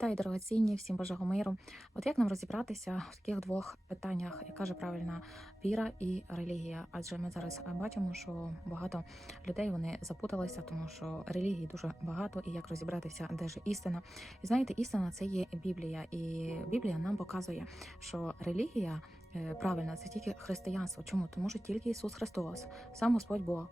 Вітаю, дорогоцінні, всім Божого миру. От як нам розібратися в таких двох питаннях, яка же правильна віра і релігія? Адже ми зараз бачимо, що багато людей вони запуталися, тому що релігії дуже багато, і як розібратися, де ж істина. І знаєте, істина це є Біблія, і Біблія нам показує, що релігія. е, Правильно, це тільки християнство. Чому? Тому що тільки Ісус Христос, сам Господь Бог,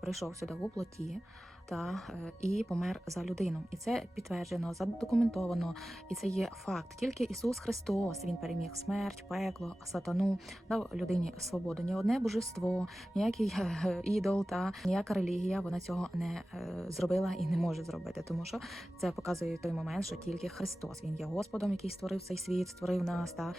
прийшов сюди в плоті та е, і помер за людину. І це підтверджено, задокументовано, і це є факт. Тільки Ісус Христос Він переміг смерть, пекло, сатану, дав людині свободу. Ні одне божество, ніякий е, ідол та ніяка релігія вона цього не е, зробила і не може зробити, тому що це показує той момент, що тільки Христос Він є Господом, який створив цей світ, створив нас та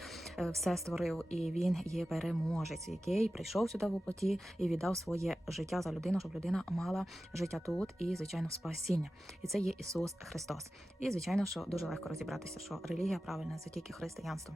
е, все створив, і він є переможець, який прийшов сюди в оплоті і віддав своє життя за людину, щоб людина мала життя тут і звичайно спасіння. І це є Ісус Христос. І звичайно, що дуже легко розібратися, що релігія правильна це тільки християнство.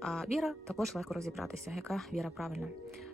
А віра також легко розібратися, яка віра правильна.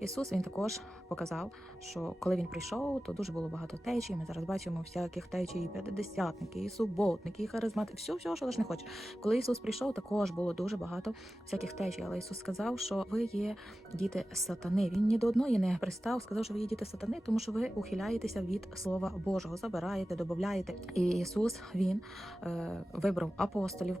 Ісус він також показав, що коли він прийшов, то дуже було багато течій. Ми зараз бачимо всяких течій, і п'ятидесятники, і суботники, і харизмати, все, все, що лиш не хочеш. Коли Ісус прийшов, також було дуже багато всяких течій. Але Ісус сказав, що ви є діти сатани. Він ні до одної не пристав, сказав, що ви є діти сатани, тому що ви ухиляєтеся від Слова Божого, забираєте, додаєте. І Ісус він е, вибрав апостолів,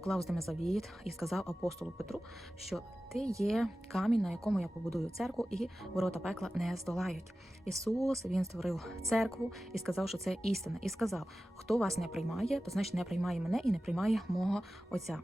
клав з ними завіт і сказав апостолу Петру, що ти є камінь, на якому я побудую церкву, і ворота пекла не здолають. Ісус він створив церкву і сказав, що це істина. І сказав: хто вас не приймає, то значить не приймає мене і не приймає мого Отця.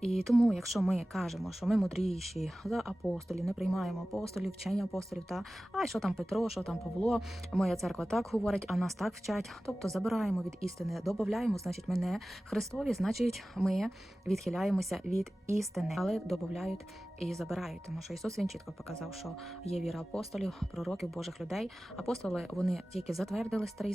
І тому, якщо ми кажемо, що ми мудріші за апостолів, не приймаємо апостолів, вчення апостолів, та а що там Петро, що там Павло, моя церква так говорить, а нас так вчать. Тобто забираємо від істини, додаємо, значить, ми не Христові, значить, ми відхиляємося від істини, але додають і забирають, тому що Ісус він чітко показав, що є віра апостолів, пророків, Божих людей. Апостоли вони тільки затвердили старий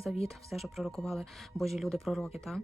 завіт, все, що пророкували Божі люди, пророки, та.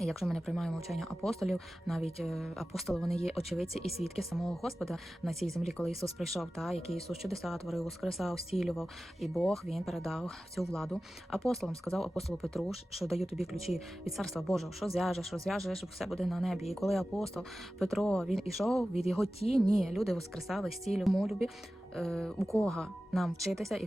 Якщо ми не приймаємо вчення апостолів, навіть е, апостоли вони є очевидці і свідки самого Господа на цій землі, коли Ісус прийшов, та який Ісус чудеса творив, воскресав, зцілював, і Бог він передав цю владу апостолам. Сказав апостолу Петру, що даю тобі ключі від царства Божого, що зв'яжеш, що зв'яжеш, все буде на небі. І коли апостол Петро він ішов від його тіні, люди воскресали, зцілювали, молюбі. Е, у кого нам вчитися і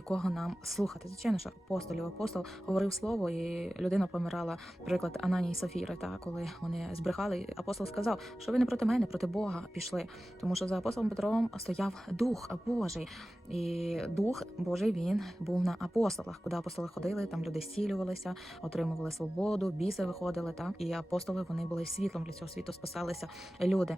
кого нам слухати. Звичайно, що апостолів апостол говорив слово, і людина помирала. Приклад Анані і Софіри. Та коли вони збрехали, апостол сказав, що ви не проти мене, проти Бога пішли. Тому що за апостолом Петровим стояв дух Божий, і дух Божий він був на апостолах, куди апостоли ходили. Там люди зцілювалися, отримували свободу, біси виходили. Та і апостоли вони були світлом для цього світу. Спасалися люди.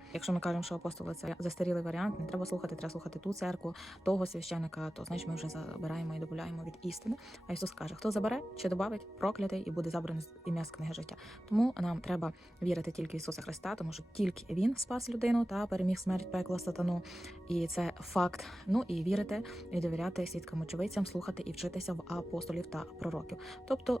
Якщо ми кажемо, що апостоли це застарілий варіант, не треба слухати, треба слухати ту церкву того священика, то значить ми вже забираємо і додаємо від істини. А Ісус каже, хто забере чи добавить, проклятий і буде забрано з ім'я з книги життя. Тому нам треба вірити тільки в Ісуса Христа, тому що тільки Він спас людину та переміг смерть пекла сатану. І це факт. Ну і вірити і довіряти свідкам очевидцям, слухати і вчитися в апостолів та пророків. Тобто.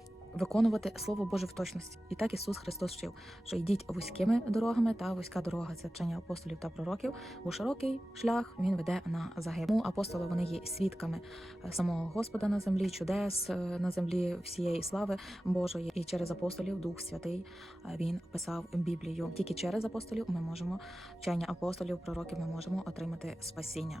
Виконувати слово Боже в точності, і так Ісус Христос вчив, що йдіть вузькими дорогами, та вузька дорога це вчення апостолів та пророків. У широкий шлях він веде на загиб. Тому Апостоли вони є свідками е, самого Господа на землі, чудес е, на землі всієї слави Божої. І через апостолів Дух Святий е, він писав Біблію. Тільки через апостолів ми можемо вчення апостолів, пророків. Ми можемо отримати спасіння.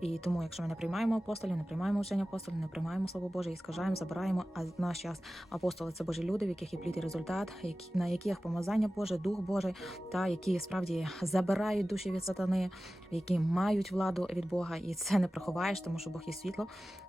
І тому, якщо ми не приймаємо апостолів, не приймаємо вчення апостолів, не приймаємо слово Боже і скажаємо, забираємо. А наш час апостоли це Божі люди, в яких є плід і результат, які на яких помазання Боже, Дух Божий, та які справді забирають душі від сатани, які мають владу від Бога, і це не приховаєш, тому що Бог є світло.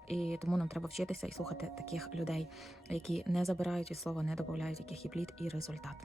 І тому нам треба вчитися і слухати таких людей, які не забирають від слова, не додають, яких є плід і результат.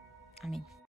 Амінь.